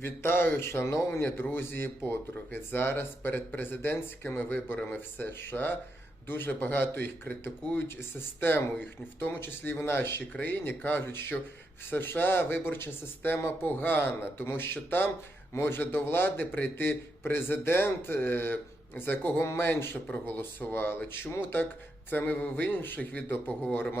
Вітаю, шановні друзі і подруги. Зараз перед президентськими виборами в США дуже багато їх критикують систему їхню, в тому числі і в нашій країні кажуть, що в США виборча система погана, тому що там може до влади прийти президент, е, за якого менше проголосували. Чому так? Це ми в інших відео поговоримо,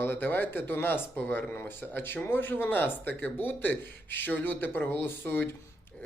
але давайте до нас повернемося. А чи може в нас таке бути, що люди проголосують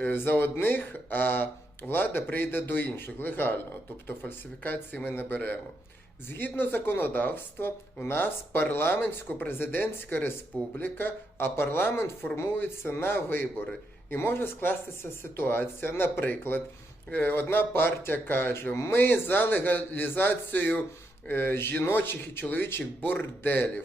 за одних, а влада прийде до інших легально, тобто фальсифікації ми не беремо. Згідно законодавства, у нас парламентсько-президентська республіка, а парламент формується на вибори. І може скластися ситуація, наприклад, е, одна партія каже: ми за легалізацію е, жіночих і чоловічих борделів.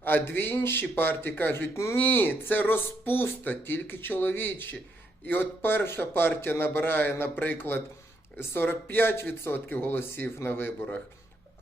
А дві інші партії кажуть, ні, це розпуста, тільки чоловічі. І от перша партія набирає, наприклад, 45% голосів на виборах,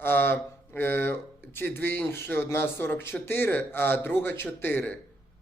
а е, ті дві інші, одна 44, а друга 4.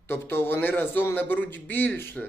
Тобто вони разом наберуть більше.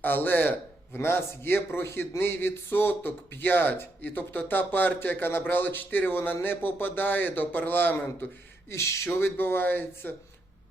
Але в нас є прохідний відсоток 5. І тобто та партія, яка набрала 4, вона не попадає до парламенту. І що відбувається?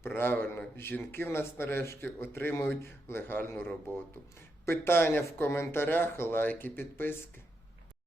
Правильно, жінки в нас нарешті отримують легальну роботу. Питання в коментарях, лайки, підписки.